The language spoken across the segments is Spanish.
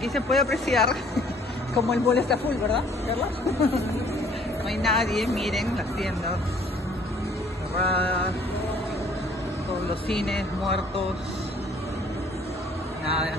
Aquí se puede apreciar como el vuelo está full, ¿verdad, Carla? No hay nadie, miren las tiendas cerradas, todos los cines muertos, nada.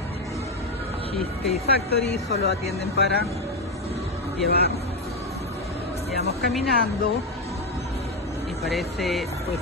Cheesecake Factory solo atienden para llevar. Llevamos caminando y parece, pues,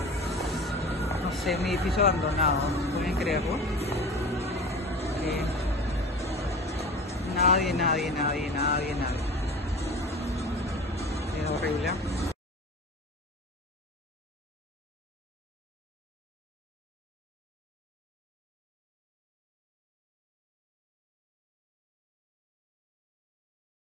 no sé, un edificio abandonado, pueden creerlo. Nadie, nadie, nadie, nadie, nadie. Es horrible.